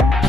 you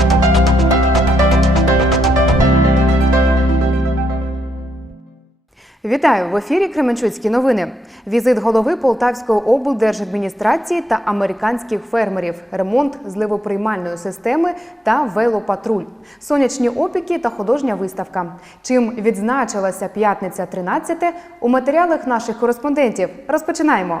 Вітаю в ефірі Кременчуцькі новини. Візит голови Полтавської облдержадміністрації та американських фермерів, ремонт зливоприймальної системи та велопатруль, сонячні опіки та художня виставка. Чим відзначилася п'ятниця 13 у матеріалах наших кореспондентів. Розпочинаємо.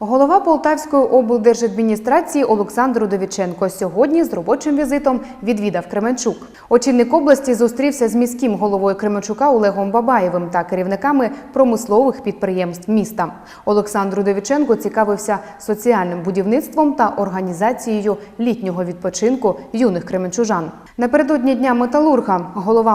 Голова Полтавської облдержадміністрації Олександр Удовіченко сьогодні з робочим візитом відвідав Кременчук. Очільник області зустрівся з міським головою Кременчука Олегом Бабаєвим та керівниками промислових підприємств міста. Олександр Удовіченко цікавився соціальним будівництвом та організацією літнього відпочинку юних кременчужан. Напередодні дня металурга голова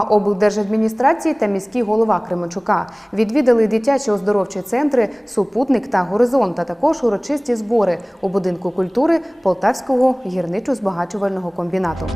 облдержадміністрації та міський голова Кременчука відвідали дитячі оздоровчі центри Супутник та Горизонт, а також урочисті збори у будинку культури Полтавського гірничо-збагачувального комбінату.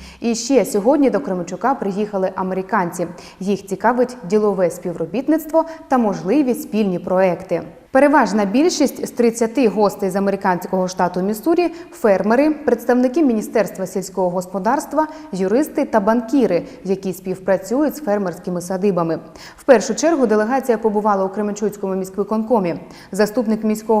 І ще сьогодні до Кременчука приїхали американці. Їх цікавить ділове співробітництво та можливі спільні проекти. Переважна більшість з 30 гостей з американського штату Міссурі – фермери, представники Міністерства сільського господарства, юристи та банкіри, які співпрацюють з фермерськими садибами. В першу чергу делегація побувала у Кременчуцькому міськвиконкомі. Заступник міського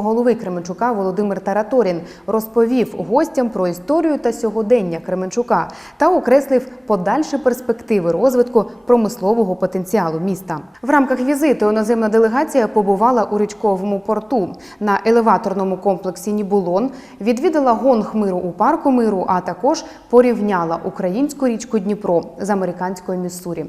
голови Кременчука Володимир Тараторін розповів гостям про історію та сьогодення Кременчука та окреслив подальші перспективи розвитку промислового потенціалу міста. В рамках візиту іноземна делегація побувала у річковому порту на елеваторному комплексі Нібулон, відвідала гонг миру у парку миру, а також порівняла українську річку Дніпро з американською Міссурі.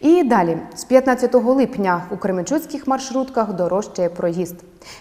І далі, з 15 липня у кременчуцьких маршрутках дорожчає проїзд.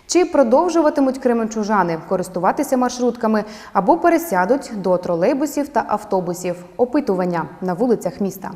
Чи продовжуватимуть кременчужани користуватися маршрутками або пересядуть до тролейбусів та автобусів? Опитування на вулицях міста.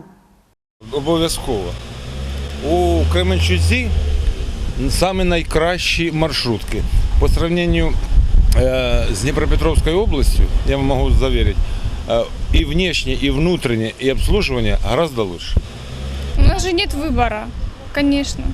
Обов'язково. У Кременчуці самі найкращі маршрутки. По сравнению е, з Дніпропетровською областю, я вам можу завірити, е, і внешне, і внутрішнє, і обслуживание гораздо лучше. У нас же нет выбора, конечно.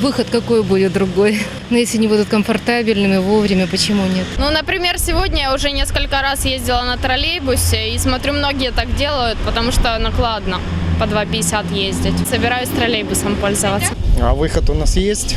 Выход какой будет другой? Но если не будут комфортабельными, вовремя, почему нет? Ну, например, сегодня я уже несколько раз ездила на троллейбусе и смотрю, многие так делают, потому что накладно по 2,50 ездить. Собираюсь троллейбусом пользоваться. А выход у нас есть?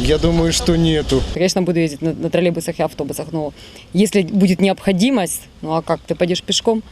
Я думаю, что нету. Конечно, буду ездить на, на троллейбусах и автобусах, но если будет необходимость, ну а как, ты пойдешь пешком?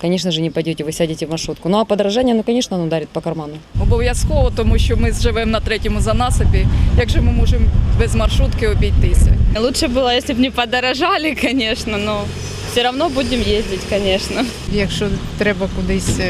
Конечно же, не пойдете, вы сядете в маршрутку. Ну а подорожание, ну, конечно, оно ударит по карману. Обов'язково, тому що ми живемо на третьому занасипі. Як же ми можемо без маршрутки обійтися? Лучше было, если бы не подорожали, конечно, но все равно будем ездить, конечно. Якщо треба кудись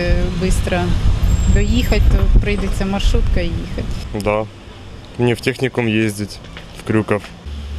швидко доїхати, то прийдеться маршрутка і їхати. Да. Мне в техникум ездить, в Крюков.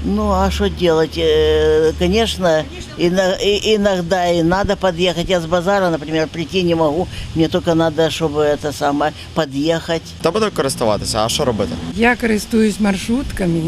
Ну а что делать? Э, Конечно, ино- и- иногда и надо подъехать. Я с базара, например, прийти не могу. Мне только надо, чтобы это самое подъехать. Та буду користуватися, а що робити? Я користуюсь маршрутками,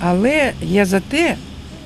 але я за те,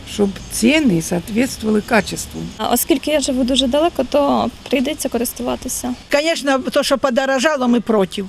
щоб ціни соответствували качеству. Оскільки я живу дуже далеко, то прийдеться користуватися. Звісно, то, що подорожало, ми проти.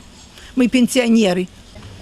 Ми пенсіонери.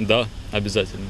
Да, обязательно.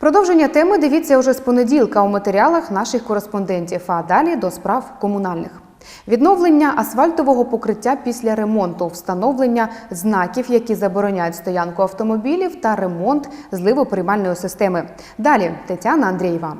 Продовження теми дивіться уже з понеділка у матеріалах наших кореспондентів. А далі до справ комунальних. Відновлення асфальтового покриття після ремонту, встановлення знаків, які забороняють стоянку автомобілів, та ремонт зливоприймальної системи. Далі Тетяна Андрієва.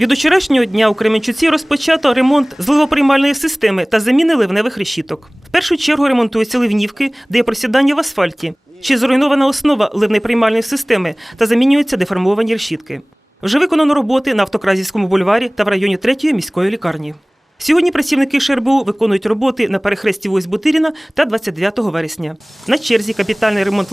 Від вчорашнього дня у Кременчуці розпочато ремонт зливоприймальної системи та заміни ливневих решіток. В першу чергу ремонтуються ливнівки, де є просідання в асфальті, чи зруйнована основа ливнеприймальної системи та замінюються деформовані решітки. Вже виконано роботи на автокразівському бульварі та в районі третьої міської лікарні. Сьогодні працівники ШРБУ виконують роботи на перехресті вулиць Бутиріна та 29 вересня. На черзі капітальний ремонт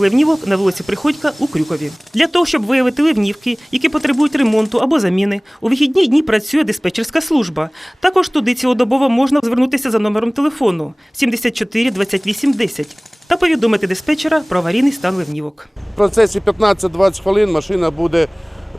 ливнівок на вулиці Приходька у Крюкові. Для того, щоб виявити ливнівки, які потребують ремонту або заміни, у вихідні дні працює диспетчерська служба. Також туди цілодобово можна звернутися за номером телефону 74 28 10 та повідомити диспетчера про аварійний стан ливнівок. В процесі 15-20 хвилин машина буде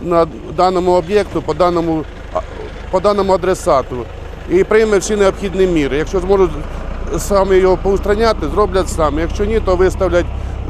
на даному об'єкту по даному, по даному адресату і прийме всі необхідні міри. Якщо зможуть самі його поустраняти, зроблять самі. Якщо ні, то виставлять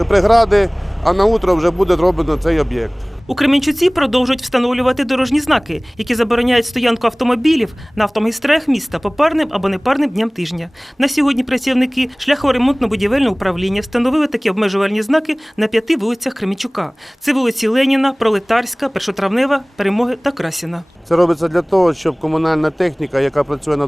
прегради, а на вже буде зроблено цей об'єкт. У Кременчуці продовжують встановлювати дорожні знаки, які забороняють стоянку автомобілів на автомагістралях міста по парним або непарним дням тижня. На сьогодні працівники шляхоремонтно-будівельного управління встановили такі обмежувальні знаки на п'яти вулицях Кременчука. Це вулиці Леніна, Пролетарська, Першотравнева, Перемоги та Красіна. Це робиться для того, щоб комунальна техніка, яка працює на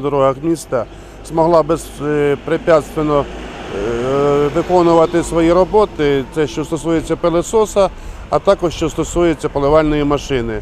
дорогах міста, змогла безпрепятственно е, виконувати свої роботи. Це що стосується пилососа, а також що стосується поливальної машини.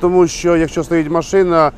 Тому що якщо стоїть машина,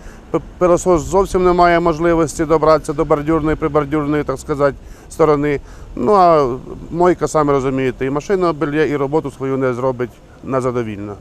пилосос зовсім не має можливості добратися до бордюрної, прибордюрної, так сказати, сторони. Ну а мойка, самі розумієте, і машина обільє, і роботу свою не зробить на задовільно.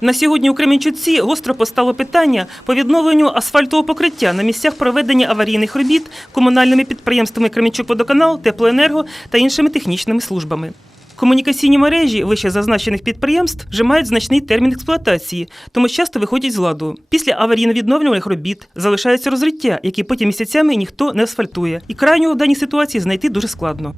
На сьогодні у Кременчуці гостро постало питання по відновленню асфальтового покриття на місцях проведення аварійних робіт комунальними підприємствами Кременчук-Водоканал, Теплоенерго та іншими технічними службами. Комунікаційні мережі вище зазначених підприємств вже мають значний термін експлуатації, тому часто виходять з ладу. Після аварійно-відновлювальних робіт залишаються розриття, які потім місяцями ніхто не асфальтує. І крайнього в даній ситуації знайти дуже складно.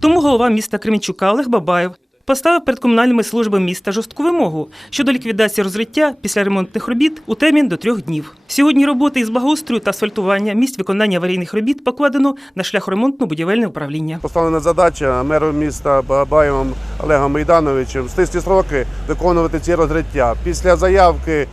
Тому голова міста Кременчука Олег Бабаєв поставив перед комунальними службами міста жорстку вимогу щодо ліквідації розриття після ремонтних робіт у термін до трьох днів. Сьогодні роботи із благоустрою та асфальтування місць виконання аварійних робіт покладено на шляхоремонтно-будівельне управління. Поставлена задача меру міста Багабаєвим Олегом Майдановичем в стислі сроки виконувати ці розриття. Після заявки,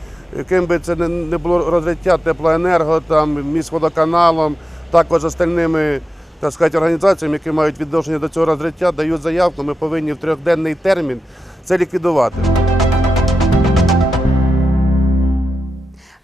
ким би це не було розриття теплоенерго, там міськводоканалом, також остальними так сказати, організаціями, які мають відношення до цього розриття, дають заявку. Ми повинні в трьохденний термін це ліквідувати.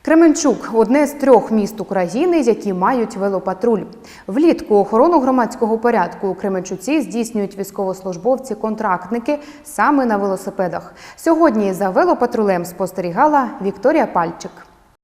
Кременчук одне з трьох міст України, які мають велопатруль. Влітку охорону громадського порядку у Кременчуці здійснюють військовослужбовці-контрактники саме на велосипедах. Сьогодні за велопатрулем спостерігала Вікторія Пальчик.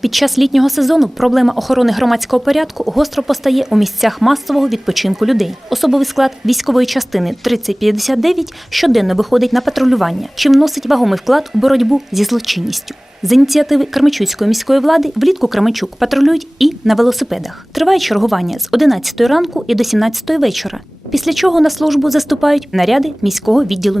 Під час літнього сезону проблема охорони громадського порядку гостро постає у місцях масового відпочинку людей. Особовий склад військової частини 3059 щоденно виходить на патрулювання, чим вносить вагомий вклад у боротьбу зі злочинністю. З ініціативи Кременчуцької міської влади влітку Кременчук патрулюють і на велосипедах. Триває чергування з 11 ранку і до 17 вечора. Після чого на службу заступають наряди міського відділу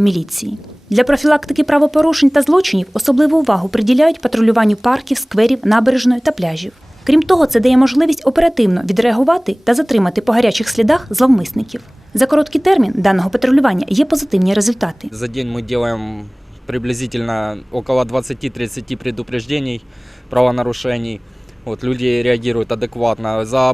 міліції. Для профілактики правопорушень та злочинів особливу увагу приділяють патрулюванню парків, скверів, набережної та пляжів. Крім того, це дає можливість оперативно відреагувати та затримати по гарячих слідах зловмисників. За короткий термін даного патрулювання є позитивні результати. За день мы делаем приблизительно около 20-30 предупреждений правонарушений. Вот, люди реагируют адекватно. За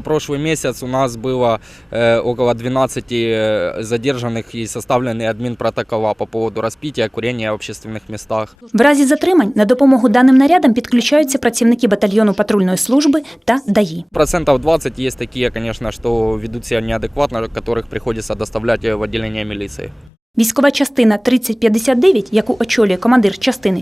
прошлый месяц у нас было э, около 12 э, задержанных и составлены админпротокола по поводу распития, курения в общественных местах. В разі затримань на допомогу даним нарядам підключаються працівники батальйону патрульної служби та ДАІ. Процентов 20 есть такие, конечно, что ведут себя неадекватно, которых приходится доставлять э, в отделение милиции. Військова частина 3059, яку очолює командир частини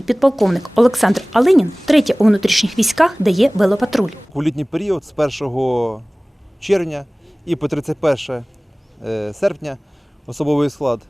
підполковник Олександр Аленін, третя у внутрішніх військах дає велопатруль. У літній період з 1 червня і по 31 е, серпня особовий склад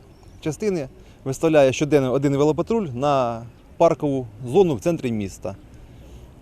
частини виставляє щоденно один велопатруль на паркову зону в центрі міста.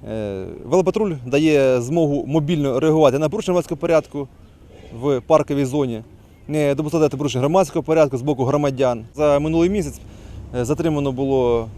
Е, Велопатруль дає змогу мобільно реагувати на порушення громадського порядку в парковій зоні, не допускати порушення громадського порядку з боку громадян. За минулий місяць е, затримано було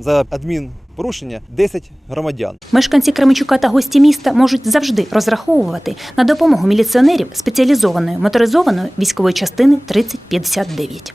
за адмінпорушення 10 громадян. Мешканці Кременчука та гості міста можуть завжди розраховувати на допомогу міліціонерів спеціалізованої моторизованої військової частини 3059.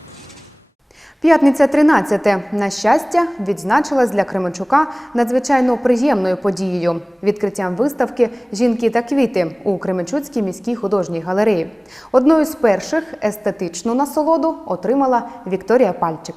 П'ятниця 13. На щастя, відзначилась для Кременчука надзвичайно приємною подією відкриттям виставки Жінки та квіти у Кременчуцькій міській художній галереї. Одною з перших естетичну насолоду отримала Вікторія Пальчик.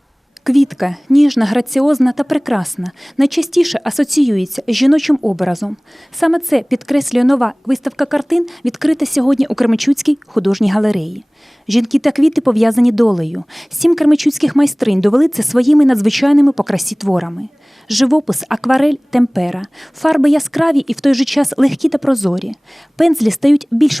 Квітка ніжна, граціозна та прекрасна, найчастіше асоціюється з жіночим образом. Саме це підкреслює нова виставка картин, відкрита сьогодні у Кременчуцькій художній галереї. Жінки та квіти пов'язані долею. Сім кременчуцьких майстринь довели це своїми надзвичайними по красі творами. Живопис, акварель, темпера, фарби яскраві і в той же час легкі та прозорі. Пензлі стають більш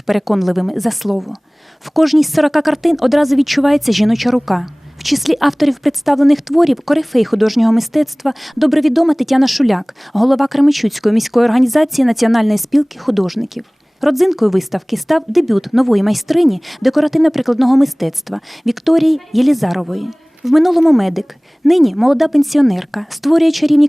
переконливими за слово. В кожній з 40 картин одразу відчувається жіноча рука. В числі авторів представлених творів корифей художнього мистецтва добре відома Тетяна Шуляк, голова Кременчуцької міської організації Національної спілки художників. Родзинкою виставки став дебют нової майстрині декоративно-прикладного мистецтва Вікторії Єлізарової. В минулому медик, нині молода пенсіонерка, створює чарівні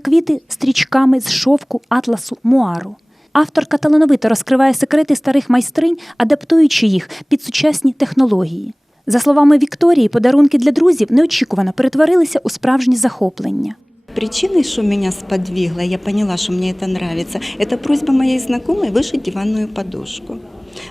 квіти стрічками з шовку, атласу, муару. Авторка талановито розкриває секрети старих майстринь, адаптуючи їх під сучасні технології. За словами Вікторії, подарунки для друзів неочікувано перетворилися у справжнє захоплення. Причиной, что меня сподвигло, я поняла, что мне это нравится, это просьба моей знакомой вышить диванную подушку.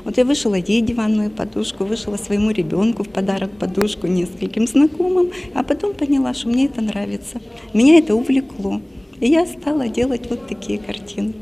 Вот я вышила ей диванную подушку, вышила своему ребенку в подарок подушку, нескольким знакомым, а потом поняла, что мне это нравится. Меня это увлекло. И я стала делать вот такие картины.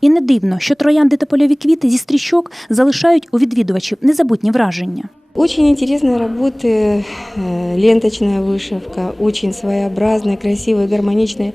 І не дивно, що троянди та польові квіти зі стрічок залишають у відвідувачів незабутні враження. Очень интересные работы, э, ленточная вышивка, очень своеобразная, красивая, гармоничная.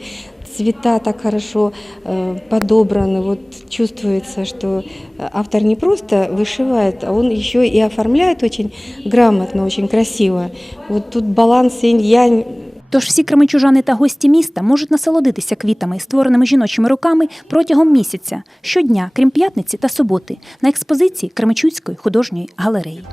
Цвета так хорошо э, подобраны, вот чувствуется, что э, автор не просто вышивает, а он еще и оформляет очень грамотно, очень красиво. Вот тут баланс инь-янь Тож всі кременчужани та гості міста можуть насолодитися квітами, створеними жіночими руками протягом місяця, щодня, крім п'ятниці та суботи, на експозиції Кременчуцької художньої галереї.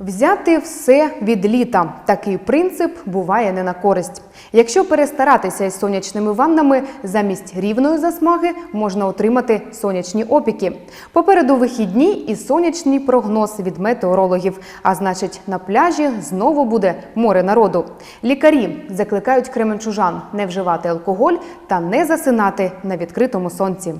Взяти все від літа. Такий принцип буває не на користь. Якщо перестаратися із сонячними ваннами, замість рівної засмаги можна отримати сонячні опіки. Попереду вихідні і сонячний прогноз від метеорологів. А значить, на пляжі знову буде море народу. Лікарі закликають кременчужан не вживати алкоголь та не засинати на відкритому сонці.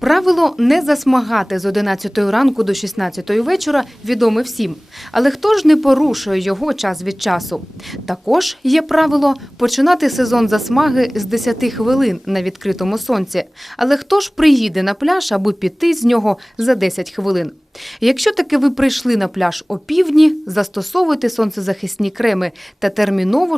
Правило не засмагати з 11 ранку до 16 вечора відоме всім. Але хто ж не порушує його час від часу? Також є правило починати сезон засмаги з 10 хвилин на відкритому сонці. Але хто ж приїде на пляж, аби піти з нього за 10 хвилин? Якщо таки ви прийшли на пляж о півдні, застосовуйте сонцезахисні креми та терміново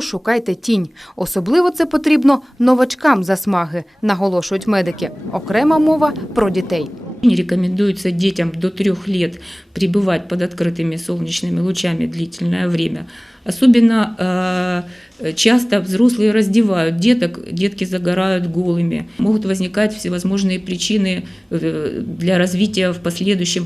шукайте тінь. Особливо це потрібно новачкам засмаги, наголошують медики. Окрема мова про дітей. Не рекомендуется детям до трех лет пребывать под открытыми солнечными лучами длительное время. Особенно э, часто взрослые раздевают деток, детки загорают голыми. Могут возникать всевозможные причины э, для развития в последующем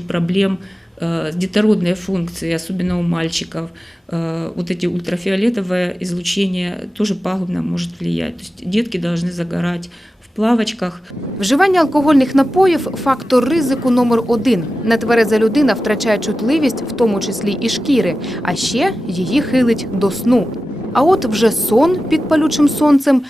проблем э, с детородной функцией, особенно у мальчиков. Вот эти ультрафиолетовое излучение тоже пагубно может влиять. То есть детки должны загорать плавочках. Вживання алкогольних напоїв фактор ризику номер один. Нетвереза людина втрачає чутливість, в тому числі і шкіри, а ще її хилить до сну. А от вже сон під палючим сонцем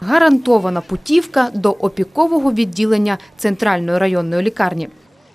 гарантована путівка до опікового відділення центральної районної лікарні.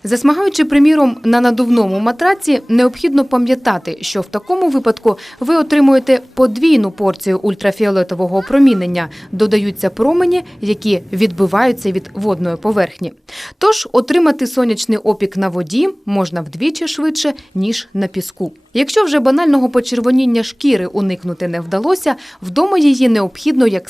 Засмагаючи, приміром, на надувному матраці, необхідно пам'ятати, що в такому випадку ви отримуєте подвійну порцію ультрафіолетового опромінення. Додаються промені, які відбиваються від водної поверхні. Тож отримати сонячний опік на воді можна вдвічі швидше, ніж на піску. Якщо вже банального почервоніння шкіри уникнути не вдалося, вдома її необхідно як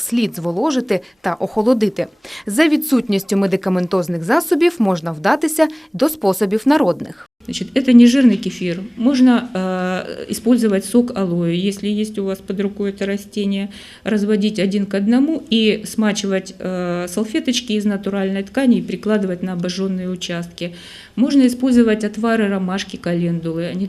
слід зволожити та охолодити. За відсутністю медикаментозних засобів можна вдатися до способів народних. Значит, это не жирный кефир. Можно э, использовать сок алоэ, если есть у вас под рукой это растение, разводить один к одному и смачивать э, салфеточки из натуральной ткани и прикладывать на обожженные участки. Можно использовать отвары ромашки, календулы, они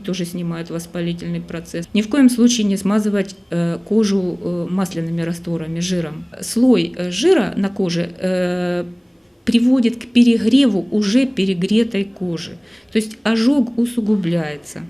тоже снимают воспалительный процесс. Ни в коем случае не смазывать э, кожу э, масляными растворами, жиром. Слой э, жира на коже э, приводит к перегреву уже перегретой кожи. То есть ожог усугубляется.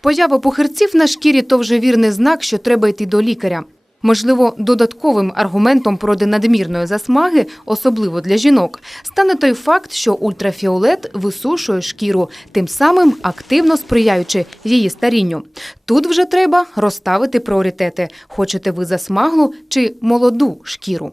Поява пухирців на шкірі то вже вірний знак, що треба йти до лікаря. Можливо, додатковим аргументом проти надмірної засмаги, особливо для жінок, стане той факт, що ультрафіолет висушує шкіру, тим самим активно сприяючи її старінню. Тут вже треба розставити пріоритети: хочете ви засмаглу чи молоду шкіру.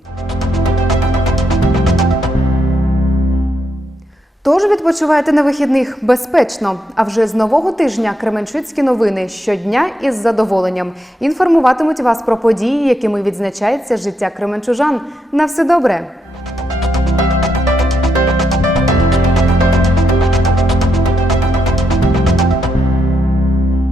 Тож відпочивайте на вихідних безпечно. А вже з нового тижня Кременчуцькі новини щодня із задоволенням інформуватимуть вас про події, якими відзначається життя кременчужан. На все добре.